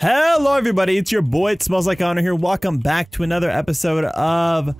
Hello everybody, it's your boy, it smells like honor here. Welcome back to another episode of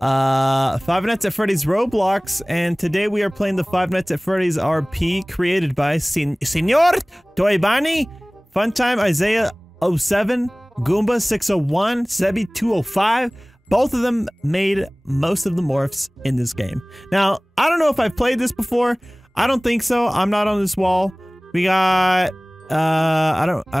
uh, Five Nights at Freddy's Roblox, and today we are playing the Five Nights at Freddy's RP created by Sen Senor Toybani, Funtime Isaiah 07, Goomba 601, Sebi 205. Both of them made most of the morphs in this game. Now, I don't know if I've played this before. I don't think so. I'm not on this wall. We got, uh, I don't, I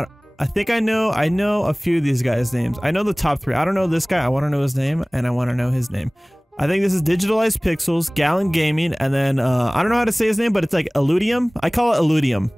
don't I think I know I know a few of these guys' names. I know the top three. I don't know this guy. I want to know his name, and I want to know his name. I think this is Digitalized Pixels, Gallon Gaming, and then uh, I don't know how to say his name, but it's like Eludium. I call it Eludium.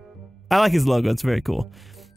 I like his logo. It's very cool.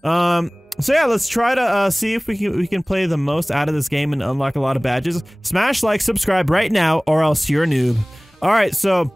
Um, so yeah, let's try to uh, see if we can we can play the most out of this game and unlock a lot of badges. Smash like, subscribe right now, or else you're a noob. All right, so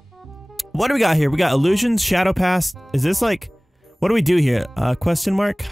what do we got here? We got Illusions, Shadow Pass. Is this like, what do we do here? Uh, question mark.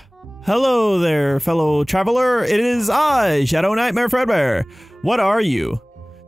Hello there, fellow traveler. It is I, Shadow Nightmare Fredbear. What are you?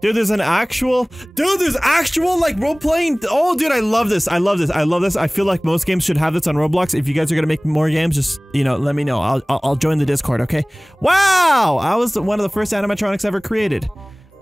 Dude, there's an actual- Dude, there's actual, like, role-playing- Oh, dude, I love this. I love this. I love this. I feel like most games should have this on Roblox. If you guys are gonna make more games, just, you know, let me know. I'll, I'll, join the Discord, okay? Wow! I was one of the first animatronics ever created.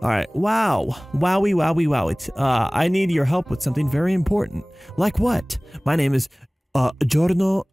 Alright, wow. Wowie, wowie, wow. It, uh, I need your help with something very important. Like what? My name is, uh, Giorno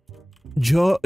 Gior,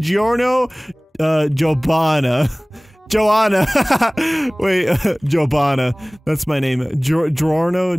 Giorno, uh, Jobana. Joanna. Wait, Jobana. That's my name. Giorno, uh, uh,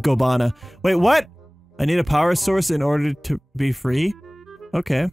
Gobana. Wait, what? I need a power source in order to be free? Okay.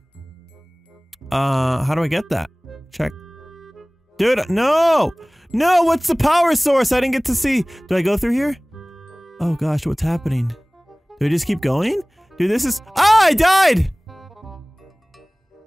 Uh, how do I get that? Check. Dude, no! No, what's the power source? I didn't get to see. Do I go through here? Oh gosh, what's happening? Do I just keep going? Dude, this is- Ah, I died!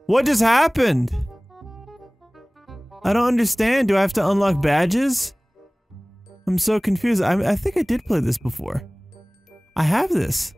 What just happened? I don't understand. Do I have to unlock badges? I'm so confused. I, I think I did play this before. I have this.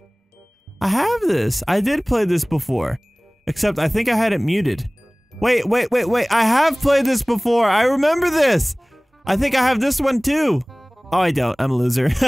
I have this. I did play this before. Except I think I had it muted. Wait, wait, wait, wait. I have played this before. I remember this. I think I have this one too. Oh, I don't. I'm a loser.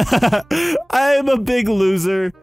I am a big loser.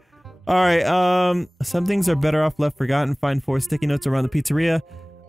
Alright, um, some things are better off left forgotten. Find four sticky notes around the pizzeria.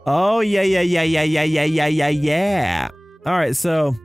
Oh, yeah, yeah, yeah, yeah, yeah, yeah, yeah, yeah, yeah. Alright, so,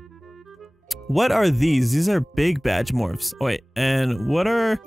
what are these? These are big badge morphs. Oh, wait, and what are,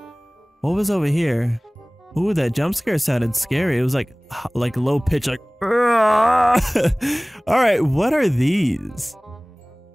what was over here? Ooh, that jump scare sounded scary. It was like, like low pitch, like, Alright, what are these?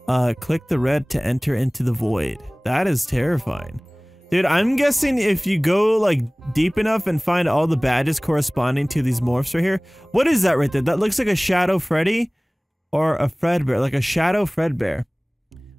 Uh, click the red to enter into the void. That is terrifying. Dude, I'm guessing if you go like deep enough and find all the badges corresponding to these morphs right here. What is that right there? That looks like a Shadow Freddy or a Fredbear, like a Shadow Fredbear.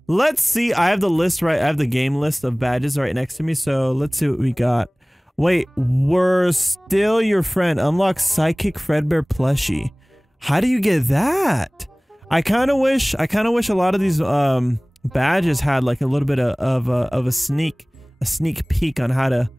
Let's see. I have the list right. I have the game list of badges right next to me. So let's see what we got. Wait, we're still your friend. Unlock Psychic Fredbear plushie. How do you get that? I kind of wish, I kind of wish a lot of these um, badges had like a little bit of, of, a, of a sneak a sneak peek on how to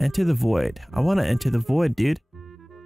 enter the void. I want to enter the void, dude.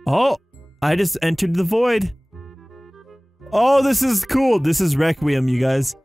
Oh, I just entered the void. Oh, this is cool. This is Requiem, you guys.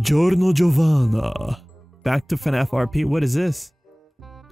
Giorno Giovanna. Back to FNAF RP. What is this?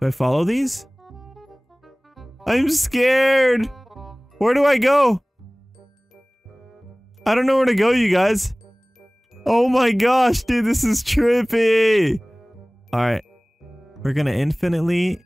Do I follow these? I'm scared. Where do I go? I don't know where to go, you guys. Oh my gosh, dude, this is trippy. All right. We're gonna infinitely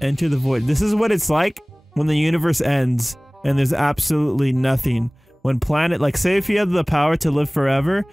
enter the void. This is what it's like when the universe ends and there's absolutely nothing. When planet, like say if you have the power to live forever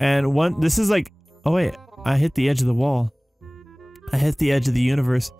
and one, this is like, oh wait, I hit the edge of the wall. I hit the edge of the universe.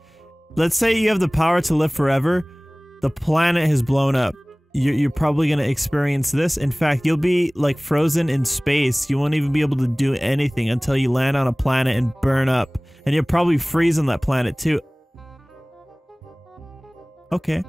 Let's say you have the power to live forever. The planet has blown up. You're, you're probably going to experience this. In fact, you'll be like frozen in space. You won't even be able to do anything until you land on a planet and burn up. And you'll probably freeze on that planet too. Okay.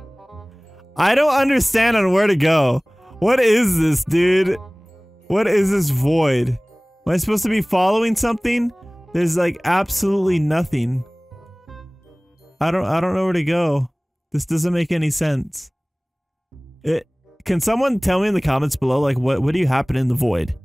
I don't understand on where to go. What is this, dude? What is this void? Am I supposed to be following something? There's like absolutely nothing. I don't I don't know where to go. This doesn't make any sense. It can someone tell me in the comments below like what what do you happen in the void?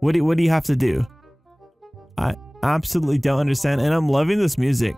What do what do you have to do? I absolutely don't understand and I'm loving this music.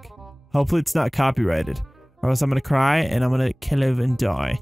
Hopefully it's not copyrighted or else I'm gonna cry and I'm gonna kill and die.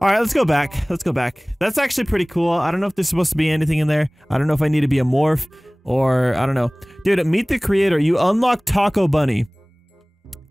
All right, let's go back. Let's go back. That's actually pretty cool. I don't know if there's supposed to be anything in there. I don't know if I need to be a morph or I don't know. Dude, meet the creator. You unlock Taco Bunny.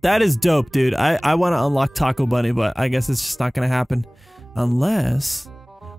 That is dope, dude. I, I want to unlock Taco Bunny, but I guess it's just not going to happen. Unless...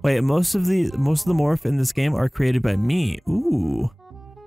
Wait, most of the most of the morph in this game are created by me. Ooh.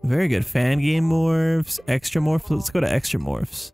Very good. Fan game morphs, extra morphs. Let's go to extra morphs.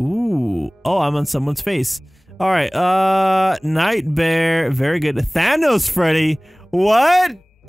Ooh. Oh, I'm on someone's face. All right. Uh, Night Bear. Very good. Thanos Freddy. What?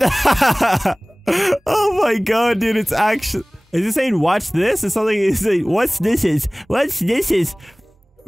oh my god, dude. It's actually... Is it saying watch this? It's something it's saying, what's this is? What's this is?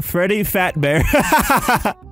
Freddy Fat Bear.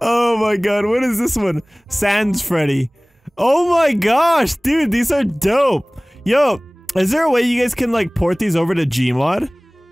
oh my god, what is this one? Sans Freddy. Oh my gosh, dude, these are dope. Yo, is there a way you guys can like port these over to Gmod?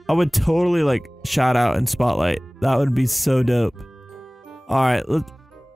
I would totally like shout out and spotlight. That would be so dope. All right, let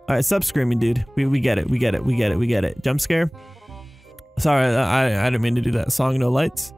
all right, stop screaming, dude. We we get it, we get it, we get it, we get it. Jump scare. Sorry, I I didn't mean to do that. Song no lights.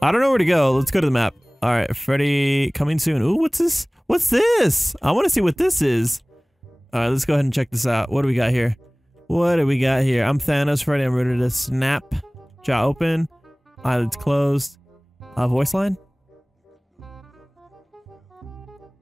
I don't know where to go. Let's go to the map. All right, Freddy coming soon. Ooh, what's this? What's this? I want to see what this is. All right, let's go ahead and check this out. What do we got here? What do we got here? I'm Thanos Freddy. I'm ready to snap. Jaw open. Eyelids closed. Uh, voice line?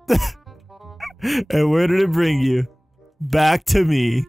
and where did it bring you? Back to me.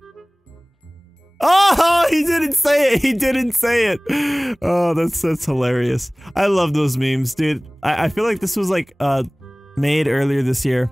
Oh, he didn't say it. He didn't say it. Oh, that's that's hilarious. I love those memes, dude. I, I feel like this was like uh made earlier this year.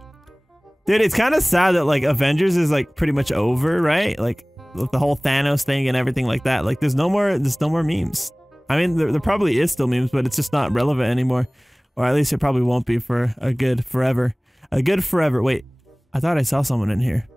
Dude, it's kind of sad that like Avengers is like pretty much over, right? Like the whole Thanos thing and everything like that. Like there's no more there's no more memes. I mean, there, there probably is still memes, but it's just not relevant anymore. Or at least it probably won't be for a good forever. A good forever. Wait, I thought I saw someone in here.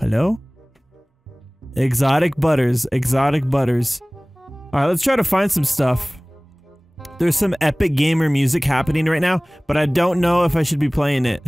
Hello? Exotic butters. Exotic butters. Alright, let's try to find some stuff. There's some epic gamer music happening right now, but I don't know if I should be playing it.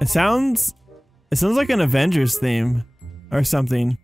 It sounds... It sounds like an Avengers theme. Or something.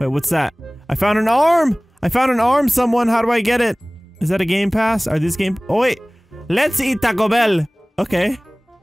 Wait, what's that? I found an arm! I found an arm, someone! How do I get it? Is that a game pass? Are these game- Oh wait! Let's eat Taco Bell! Okay.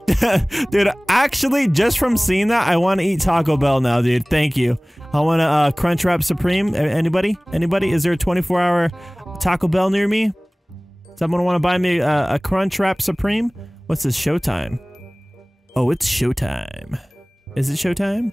dude, actually, just from seeing that, I want to eat Taco Bell now, dude. Thank you. I want a uh, Crunchwrap Supreme. Anybody? Anybody? Is there a 24-hour Taco Bell near me? Someone want to buy me a, a Crunchwrap Supreme? What's this? Showtime. Oh, it's showtime. Is it showtime?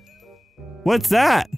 What's that?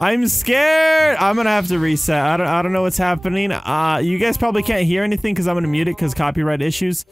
I'm scared. I'm gonna have to reset. I don't. I don't know what's happening. Uh, you guys probably can't hear anything because I'm gonna mute it because copyright issues.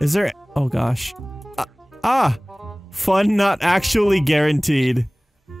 Is there? Oh gosh. Uh, ah, fun not actually guaranteed.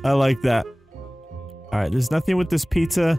I like that. All right, there's nothing with this pizza.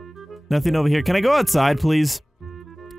Nothing over here. Can I go outside, please?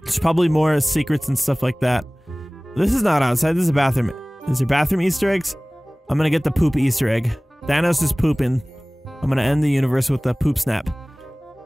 There's probably more secrets and stuff like that. This is not outside. This is a bathroom. Is there bathroom Easter eggs? I'm gonna get the poop Easter egg. Thanos is pooping. I'm gonna end the universe with a poop snap.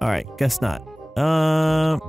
Alright, guess not. Um,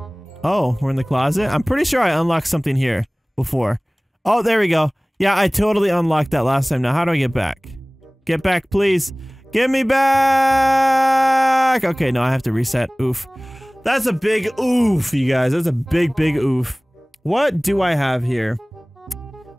oh, we're in the closet? I'm pretty sure I unlocked something here before. Oh, there we go. Yeah, I totally unlocked that last time. Now, how do I get back? Get back, please. Get me back! Okay, no, I have to reset. Oof. That's a big oof, you guys. That's a big, big oof. What do I have here?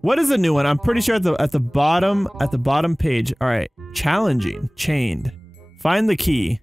What is the new one? I'm pretty sure at the at the bottom at the bottom page. All right, challenging, chained. Find the key.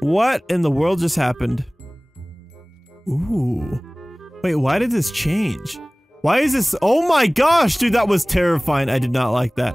What in the world just happened? Ooh. Wait, why did this change? Why is this- Oh my gosh, dude, that was terrifying. I did not like that.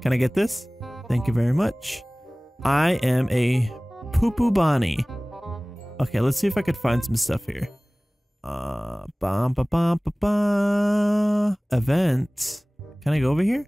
Can I get this? Thank you very much. I am a poo-poo Bonnie. Okay, let's see if I could find some stuff here. Uh, bum, ba, bum, ba, ba. Events. Can I go over here?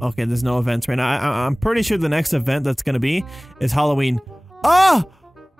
Okay, there's no events right now. I, am pretty sure the next event that's gonna be is Halloween. Ah!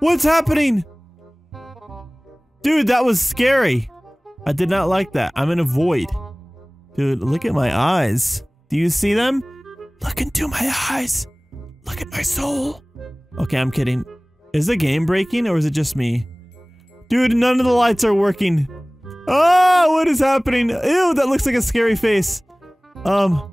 What's happening? Dude, that was scary. I did not like that. I'm in a void. Dude, look at my eyes. Do you see them? Look into my eyes. Look at my soul. Okay, I'm kidding. Is the game breaking or is it just me? Dude, none of the lights are working. Oh, what is happening? Ew, that looks like a scary face. Um,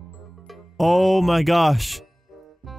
oh my gosh.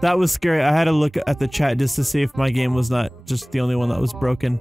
That was scary. I had to look at the chat just to see if my game was not just the only one that was broken.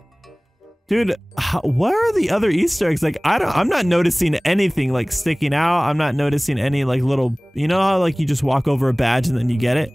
Dude, where are the other Easter eggs? Like, I don't- I'm not noticing anything, like, sticking out. I'm not noticing any, like, little- You know how, like, you just walk over a badge and then you get it?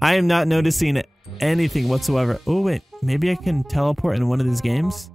I am not noticing anything whatsoever. Oh, wait. Maybe I can teleport in one of these games?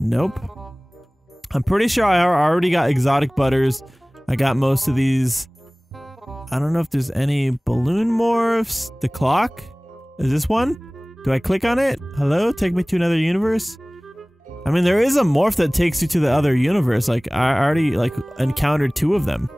Nope. I'm pretty sure I already got exotic butters. I got most of these. I don't know if there's any balloon morphs. The clock? Is this one? Do I click on it? Hello? Take me to another universe? I mean, there is a morph that takes you to the other universe. Like, I already, like, encountered two of them.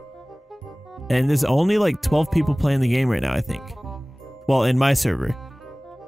And there's only, like, 12 people playing the game right now, I think. Well, in my server.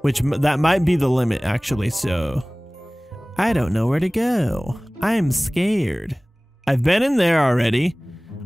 Which, that might be the limit, actually, so... I don't know where to go. I'm scared. I've been in there already.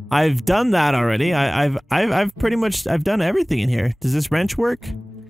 I've done that already. I, have I've, I've pretty much, I've done everything in here. Does this wrench work?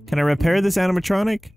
Can I repair this animatronic?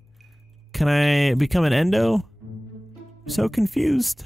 Can I become an endo? so confused.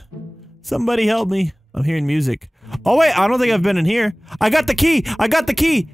Somebody help me. I'm hearing music. Oh wait, I don't think I've been in here. I got the key! I got the key!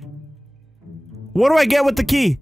What do I get with the key?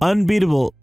Unbeatable.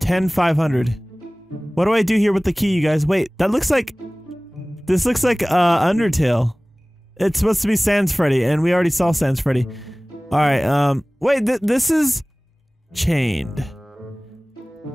10500. What do I do here with the key, you guys? Wait, that looks like... This looks like, uh, Undertale. It's supposed to be Sans Freddy, and we already saw Sans Freddy. Alright, um... Wait, th this is... Chained.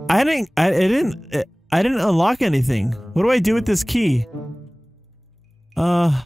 I didn't... I, I didn't... I didn't unlock anything. What do I do with this key? Uh...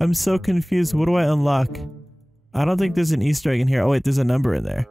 I'm so confused. What do I unlock? I don't think there's an Easter egg in here. Oh wait, there's a number in there.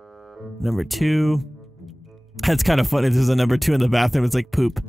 Number two. That's kind of funny. There's a number two in the bathroom. It's like poop.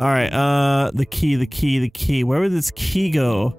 All right. Uh, the key, the key, the key. Where would this key go?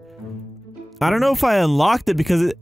I don't know if I unlocked it because it,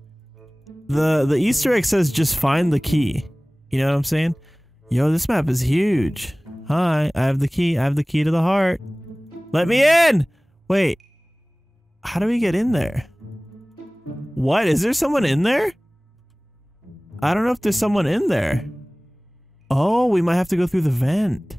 the the Easter egg says just find the key. You know what I'm saying? Yo, this map is huge. Hi, I have the key. I have the key to the heart. Let me in. Wait. How do we get in there? What? Is there someone in there? I don't know if there's someone in there. Oh, we might have to go through the vent.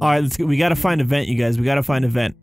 All right, let's go. We gotta find a vent, you guys. We gotta find a vent.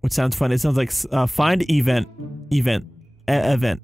Which sounds fun. It sounds like uh, find event, event, e event.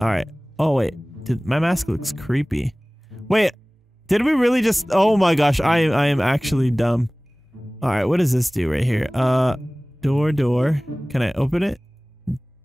All right. Oh wait, Did, my mask looks creepy. Wait, did we really just? Oh my gosh, I am I am actually dumb. All right, what does this do right here? Uh, door, door. Can I open it?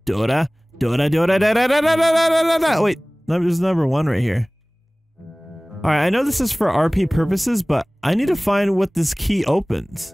Dora, Dora, Dora, da da da da da da da da. Wait, there's number one right here. Alright, I know this is for RP purposes, but I need to find what this key opens.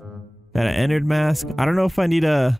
Got an entered mask. I don't know if I need to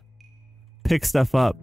pick stuff up.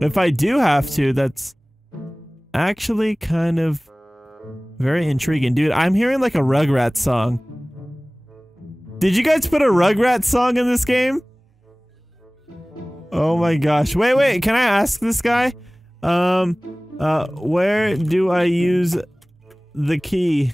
If I do have to, that's actually kind of very intriguing. Dude, I'm hearing like a Rugrats song. Did you guys put a Rugrats song in this game? Oh my gosh. Wait, wait, can I ask this guy? Um, uh, where do I use the key?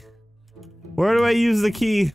Where do I use the key?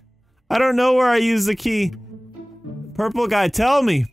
I don't know where I use the key. Purple guy, tell me.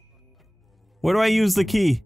Where do I use the key?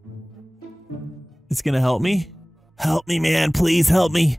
It's gonna help me? Help me, man. Please help me.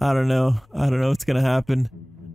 I don't know. I don't know what's gonna happen.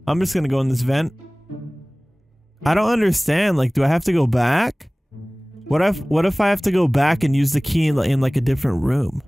I'm just gonna go in this vent. I don't understand. Like, do I have to go back? What if what if I have to go back and use the key in, in like a different room?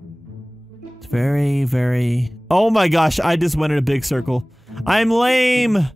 Very, very... Oh my gosh, I just went in a big circle. I'm lame!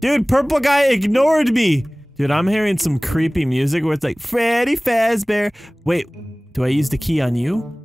Dude, purple guy ignored me! Dude, I'm hearing some creepy music where it's like, Freddy Fazbear. Wait, do I use the key on you?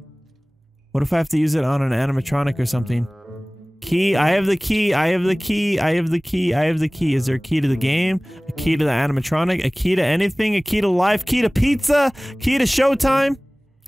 What if I have to use it on an animatronic or something? Key, I have the key, I have the key, I have the key, I have the key. Is there a key to the game? A key to the animatronic? A key to anything? A key to life? Key to pizza? Key to showtime?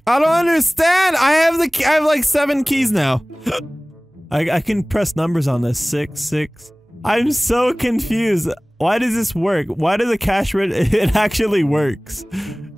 I don't understand. I have the. I have like seven keys now. I, I can press numbers on this. Six, six. I'm so confused. Why does this work? Why does the cash read? It actually works.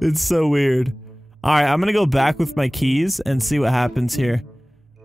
It's so weird. All right, I'm gonna go back with my keys and see what happens here.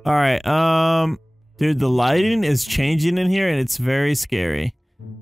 All right, um, dude, the lighting is changing in here and it's very scary.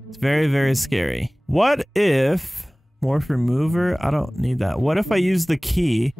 It's very, very scary. What if morph remover? I don't need that. What if I use the key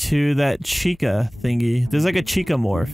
to that Chica thingy. There's like a Chica morph.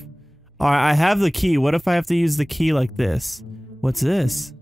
Alright, I have the key. What if I have to use the key like this? What's this?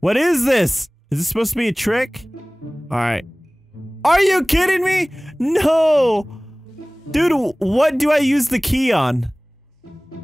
What is this? Is this supposed to be a trick? Alright. Are you kidding me? No! Dude, what do I use the key on?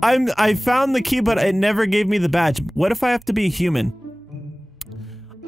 I'm- I found the key, but it never gave me the badge. What if I have to be human?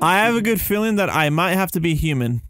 I have a good feeling that I might have to be human.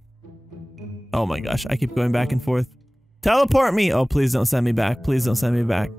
Oh my gosh, I keep going back and forth. Teleport me! Oh, please don't send me back. Please don't send me back.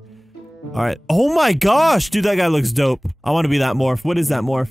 Alright. Oh my gosh! Dude, that guy looks dope. I want to be that morph. What is that morph?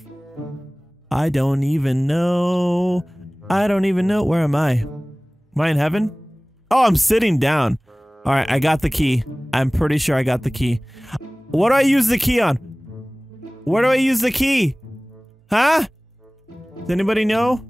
I don't even know. I don't even know. Where am I? Am I in heaven? Oh, I'm sitting down. Alright, I got the key. I'm pretty sure I got the key. What do I use the key on? Where do I use the key? Huh? Does anybody know?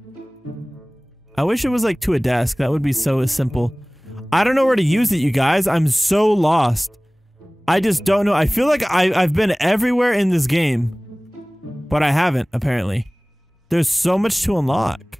I wish it was like to a desk. That would be so simple. I don't know where to use it, you guys. I'm so lost. I just don't know. I feel like I, I've been everywhere in this game. But I haven't, apparently. There's so much to unlock.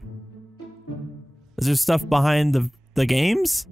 Is there stuff behind the, the games?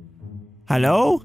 Hello?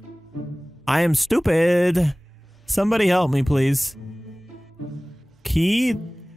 I am stupid. Somebody help me, please. Key?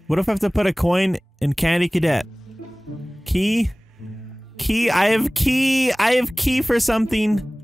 What if I have to put a coin in Candy Cadet? Key? Key? I have key! I have key for something.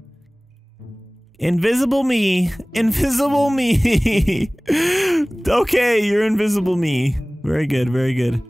Invisible me. Invisible me. okay, you're invisible me. Very good, very good.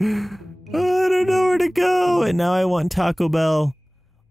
I don't know where to go. And now I want Taco Bell.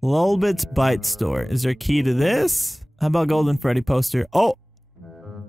Lolbit's Byte Store. Is there a key to this? How about Golden Freddy poster? Oh!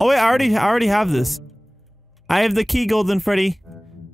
Oh wait, I already, I already have this. I have the key, Golden Freddy.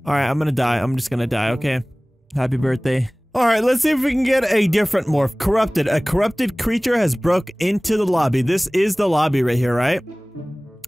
Alright, I'm gonna die. I'm just gonna die, okay? Happy birthday. Alright, let's see if we can get a different morph. Corrupted. A corrupted creature has broke into the lobby. This is the lobby right here, right?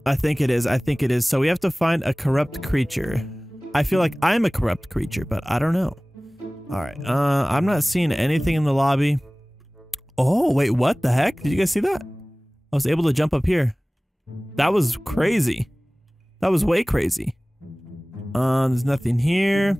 I think it is. I think it is. So we have to find a corrupt creature. I feel like I'm a corrupt creature, but I don't know. Alright, uh, I'm not seeing anything in the lobby. Oh, wait, what the heck? Did you guys see that? I was able to jump up here. That was crazy. That was way crazy. Um, there's nothing here.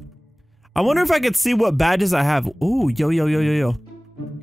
I wonder if I could see what badges I have. Ooh, yo, yo, yo, yo, yo.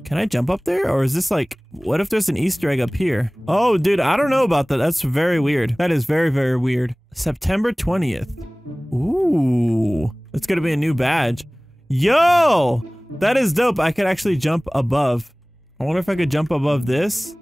Can I jump up there? Or is this like, what if there's an Easter egg up here? Oh, dude, I don't know about that. That's very weird. That is very, very weird. September 20th. Ooh, that's gonna be a new badge. Yo, that is dope. I could actually jump above. I wonder if I could jump above this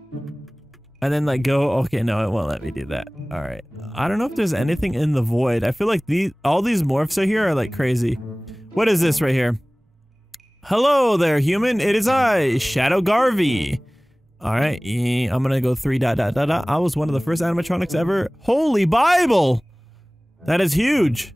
and then like go. Okay, no, it won't let me do that. All right. I don't know if there's anything in the void. I feel like these, all these morphs are here are like crazy. What is this right here? Hello there, human. It is I, Shadow Garvey. All right, I'm gonna go three dot dot dot dot. I was one of the first animatronics ever. Holy Bible! That is huge.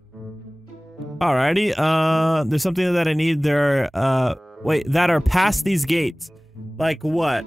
Alrighty, uh, there's something that I need there, uh, wait, that are past these gates. Like what?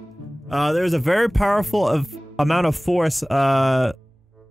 Uh, there's a very powerful of amount of force, uh,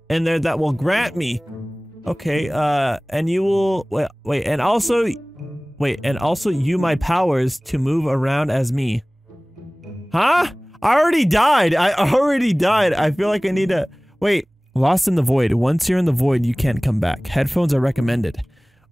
in there that will grant me. Okay, uh, and you will, wait, wait, and also, wait, and also you my powers to move around as me. Huh? I already died. I already died. I feel like I need to, wait, Lost in the void. Once you're in the void, you can't come back. Headphones are recommended.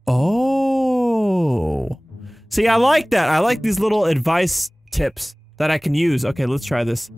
Oh. See, I like that. I like these little advice tips that I can use. Okay, let's try this.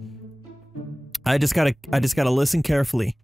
I just gotta, I just gotta listen carefully.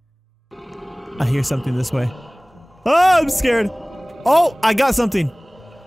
I hear something this way. Oh, I'm scared. Oh, I got something.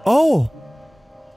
Oh,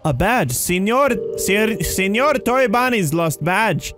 a badge. Senor, Senor Toribani's lost badge.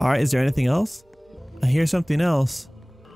All right, is there anything else? I hear something else.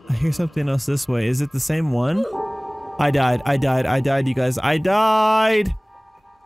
I hear something else this way. Is it the same one? I died. I died. I died, you guys. I died!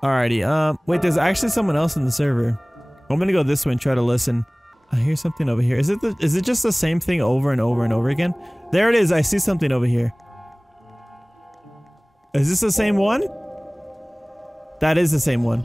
Alrighty, um, wait, there's actually someone else in the server. I'm gonna go this way and try to listen. I hear something over here. Is it the, is it just the same thing over and over and over again? There it is. I see something over here. Is this the same one? That is the same one.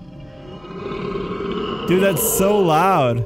Dude, that's so loud.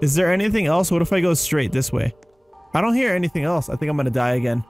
Is there anything else? What if I go straight this way? I don't hear anything else. I think I'm gonna die again.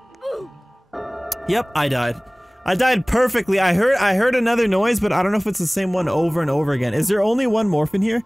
Yep, I died. I died perfectly. I heard I heard another noise, but I don't know if it's the same one over and over again. Is there only one morph in here?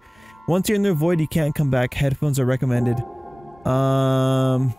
Once you're in the void, you can't come back. Headphones are recommended. Um...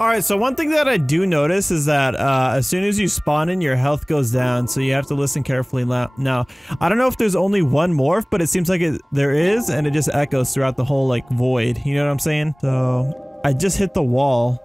Alright, so one thing that I do notice is that uh, as soon as you spawn in, your health goes down, so you have to listen carefully now. I don't know if there's only one morph, but it seems like it, there is, and it just echoes throughout the whole, like, void. You know what I'm saying? So, I just hit the wall.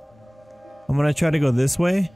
I'm gonna try to go this way.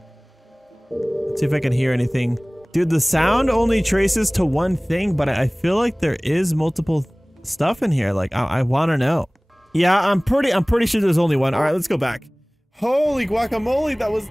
Let's see if I can hear anything. Dude, the sound only traces to one thing, but I feel like there is multiple stuff in here. Like, I, I want to know. Yeah, I'm pretty, I'm pretty sure there's only one. All right, let's go back. Holy guacamole, that was,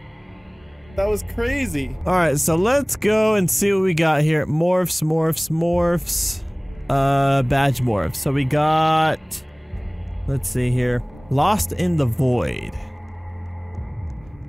that was crazy. All right, so let's go and see what we got here. Morphs, morphs, morphs. uh, badge morph. So we got, let's see here, Lost in the Void.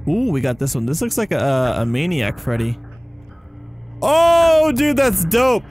Ooh, we got this one. This looks like a, a Maniac Freddy. Oh, dude, that's dope.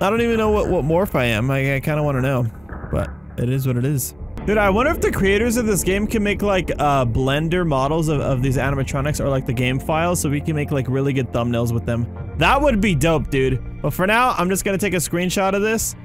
I don't even know what, what morph I am. I, I kind of want to know, but it is what it is. Dude, I wonder if the creators of this game can make like uh, blender models of, of these animatronics or like the game files so we can make like really good thumbnails with them. That would be dope, dude. But for now, I'm just gonna take a screenshot of this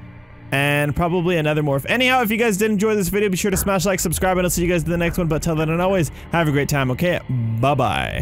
and probably another morph. Anyhow, if you guys did enjoy this video, be sure to smash like, subscribe, and I'll see you guys in the next one. But till then and always, have a great time, okay? Bye-bye.